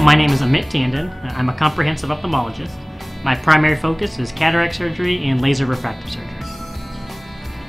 my name is Amit Tandon. I'm a comprehensive ophthalmologist. My primary focus is cataract surgery and laser refractive surgery.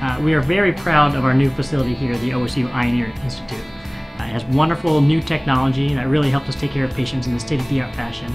Uh, we are very proud of our new facility here, the OSU Eye Institute. Uh, it has wonderful new technology that really helps us take care of patients in a state-of-the-art fashion.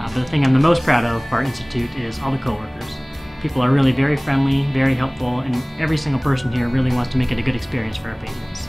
Uh, but the thing I'm the most proud of our institute is all the coworkers. People are really very friendly, very helpful, and every single person here really wants to make it a good experience for our patients.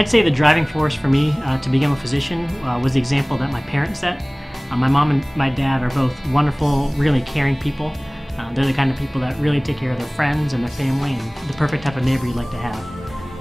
I'd say the driving force for me uh, to become a physician uh, was the example that my parents set. Uh, my mom and my dad are both wonderful, really caring people. Uh, they're the kind of people that really take care of their friends and their family and the perfect type of neighbor you'd like to have.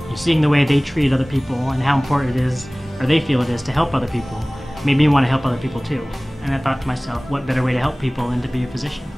You're seeing the way they treat other people and how important it is, or they feel it is, to help other people made me want to help other people too. And I thought to myself, what better way to help people than to be a physician?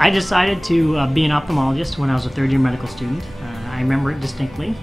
I decided to uh, be an ophthalmologist when I was a third year medical student. Uh, I remember it distinctly.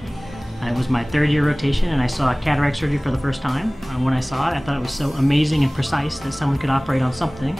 It was my third year rotation, and I saw a cataract surgery for the first time. Uh, when I saw it, I thought it was so amazing and precise that someone could operate on something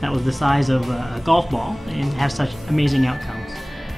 that was the size of a golf ball and have such amazing outcomes.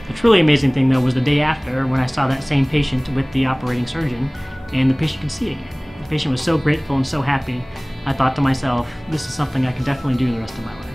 The truly amazing thing, though, was the day after when I saw that same patient with the operating surgeon, and the patient could see again. The patient was so grateful and so happy. I thought to myself, this is something I can definitely do the rest of my life.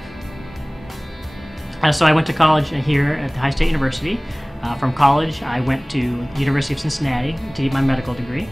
Uh, so I went to college here at the Ohio State University. Uh, from college, I went to University of Cincinnati to get my medical degree.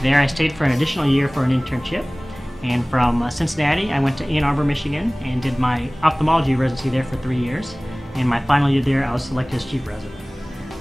There, I stayed for an additional year for an internship. And from uh, Cincinnati, I went to Ann Arbor, Michigan, and did my ophthalmology residency there for three years. And my final year there, I was selected as chief resident.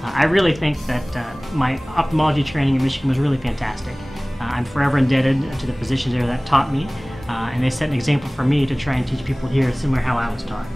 Uh, I really think that uh, my ophthalmology training in Michigan was really fantastic. Uh, I'm forever indebted to the physicians there that taught me, uh, and they set an example for me to try and teach people here similar how I was taught.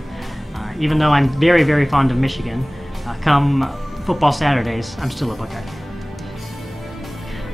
even though I'm very, very fond of Michigan, come football Saturdays, I'm still a Buckeye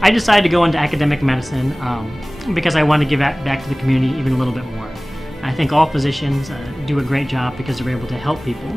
I decided to go into academic medicine um, because I want to give back to the community even a little bit more. I think all physicians uh, do a great job because they're able to help people.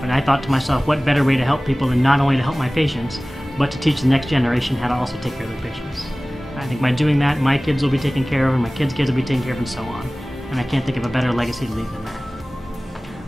But I thought to myself, what better way to help people than not only to help my patients, but to teach the next generation how to also take care of their patients. I think by doing that, my kids will be taken care of, and my kids' kids will be taken care of, and so on. And I can't think of a better legacy to leave than that.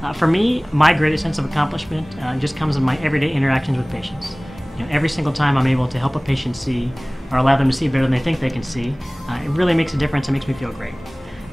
Uh, for me, my greatest sense of accomplishment uh, just comes in my everyday interactions with patients. You know, every single time I'm able to help a patient see or allow them to see better than they think they can see, uh, it really makes a difference. It makes me feel great.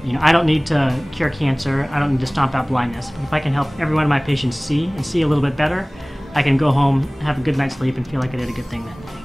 You know, I don't need to cure cancer. I don't need to stomp out blindness. But if I can help every one of my patients see and see a little bit better, I can go home, have a good night's sleep, and feel like I did a good thing that day.